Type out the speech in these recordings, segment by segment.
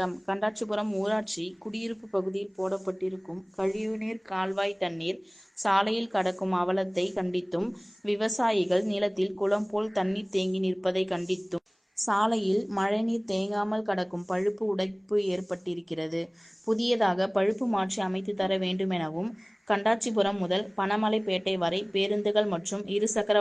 வணக்கம். கண்டாச்சிபுரம் ஊராட்சி குடியிருப்பு பகுதியில் போடப்பட்டிருக்கும் கழிவுநீர் கால்வாய் தண்ணீர் சாலையில் கடக்கும் அவலத்தை கண்டித்தும் விவசாயிகள் நிலத்தில் குளம் போல் தண்ணீர் தேங்கி நிற்பதை கண்டித்தும் சாலையில் மழைநீர் தேங்காமல் கடக்கும் பழுப்பு உடைப்பு ஏற்பட்டிருக்கிறது. புதியதாக பழுப்பு மாற்றி அமைத்து தர வேண்டுமெனவும் கண்டாச்சிபுரம் முதல் பனமலைப்பேட்டை வரை பேருந்துகள் மற்றும் இருசக்கர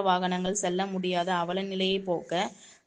வாகனங்கள் செல்ல முடியாத அவல நிலையை போக்க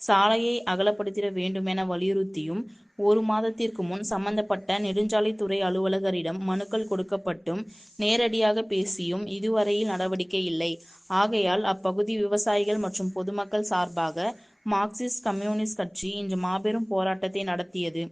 சாலையை அகலப்படுத்திட வேண்டுமென வலியுறுத்தியும் ஒரு மாதத்திற்கு முன் சம்பந்தப்பட்ட நெடுஞ்சாலைத்துறை அலுவலகரிடம் மனுக்கள் கொடுக்கப்பட்டும் நேரடியாக பேசியும் இதுவரையில் நடவடிக்கை இல்லை. ஆகையால் அப்பகுதி விவசாயிகள் மற்றும் பொதுமக்கள் சார்பாக மார்க்சிஸ்ட் கம்யூனிஸ்ட் கட்சி இன்று மாபெரும் போராட்டத்தை நடத்தியது.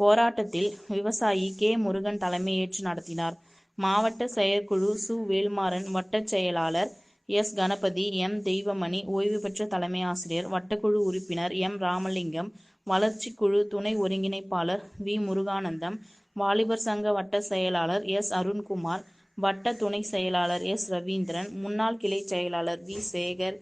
போராட்டத்தில் விவசாயி கே. முருகன் தலைமையேற்று நடத்தினார். மாவட்ட செயற்குழு சு. வேல்மாறன் வட்டச் செயலாளர் எஸ். கணபதி எம். தெய்வமணி ஓய்வு பெற்ற தலைமை ஆசிரியர் வட்டக்குழு உறுப்பினர் எம். ராமலிங்கம் வளர்ச்சி குழு துணை ஒருங்கிணைப்பாளர் வி. முருகானந்தம் வாலிபர் சங்க வட்ட செயலாளர் எஸ். அருண்குமார் வட்ட துணை செயலாளர் எஸ். ரவீந்திரன் முன்னாள் கிளை செயலாளர் V. Sekar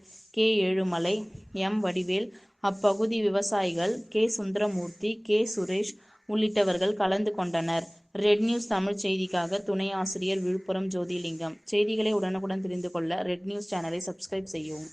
K. Ezhumalai M. Vadivel அப்பகுதி விவசாயிகள் கே. சுந்தரமூர்த்தி கே. சுரேஷ் உள்ளிட்டவர்கள் கலந்து கொண்டனர். ரெட் நியூஸ் தமிழ் செய்திக்காக துணை ஆசிரியர் விழுப்புரம் ஜோதிலிங்கம். செய்திகளை உடனுக்குடன் தெரிந்து கொள்ள ரெட் நியூஸ் சேனலை சப்ஸ்கிரைப் செய்யவும்.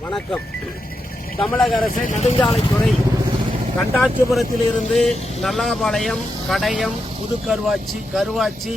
வணக்கம். தமிழக அரசு நெடுஞ்சாலைத்துறை கண்டாச்சிபுரத்திலிருந்து நல்லாபாளையம் கடையம் புதுக்கருவாச்சி கருவாச்சி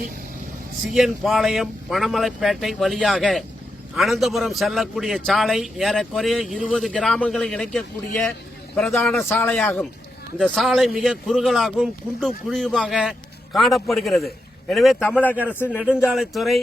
சிஎன் பாளையம் பணமலைப்பேட்டை வழியாக அனந்தபுரம் செல்லக்கூடிய சாலை ஏறக்குறைய இருபது கிராமங்களை இணைக்கக்கூடிய பிரதான சாலையாகும். இந்த சாலை மிக குறுகலாகவும் குண்டும் குழியுமாக காணப்படுகிறது. எனவே தமிழக அரசு நெடுஞ்சாலைத்துறை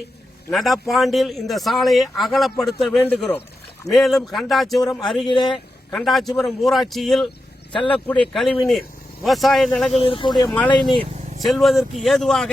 நடப்பாண்டில் இந்த சாலையை அகலப்படுத்த வேண்டுகிறோம். மேலும் கண்டாச்சிபுரம் அருகிலே கண்டாச்சிபுரம் ஊராட்சியில் செல்லக்கூடிய கழிவுநீர் விவசாய நிலங்களில் இருக்கக்கூடிய மழை நீர் செல்வதற்கு ஏதுவாக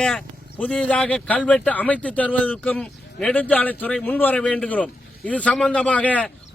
புதிதாக கல்வெட்டு அமைத்து தருவதற்கும் நெடுஞ்சாலைத்துறை முன்வர வேண்டுகிறோம். இது சம்பந்தமாக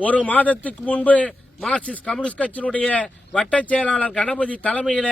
ஒரு மாதத்துக்கு முன்பு மார்க்சிஸ்ட் கம்யூனிஸ்ட் கட்சியினுடைய வட்டச் செயலாளர் கணபதி தலைமையில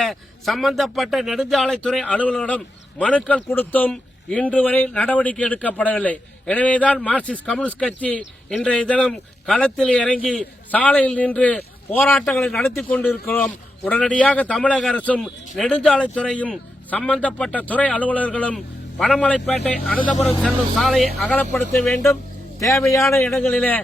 சம்பந்தப்பட்ட நெடுஞ்சாலைத்துறை அலுவலரிடம் மனுக்கள் கொடுத்தும். இன்று வரை நடவடிக்கை எடுக்கப்படவில்லை. எனவேதான் மார்க்சிஸ்ட் கம்யூனிஸ்ட் கட்சி இன்றைய தினம் களத்தில் இறங்கி சாலையில் நின்று போராட்டங்களை நடத்தி கொண்டிருக்கிறோம். உடனடியாக தமிழக அரசும் நெடுஞ்சாலைத்துறையும் சம்பந்தப்பட்ட துறை அலுவலர்களும் பனமலைப்பேட்டை அனந்தபுரம் செல்லும் சாலையை அகலப்படுத்த வேண்டும். தேவையான இடங்களிலே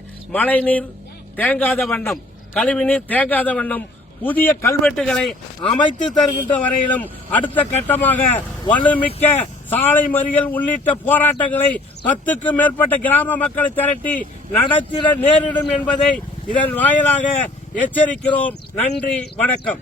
மழைநீர் தேங்காத வண்ணம் கழிவுநீர் தேங்காத வண்ணம் புதிய கல்வெட்டுகளை அமைத்து தருகின்ற வரையிலும் அடுத்த கட்டமாக வலுமிக்க சாலை மறியல் உள்ளிட்ட போராட்டங்களை பத்துக்கும் மேற்பட்ட கிராம மக்களை திரட்டி நடத்திட நேரிடும் என்பதை இதன் வாயிலாக எச்சரிக்கிறோம். நன்றி வணக்கம்.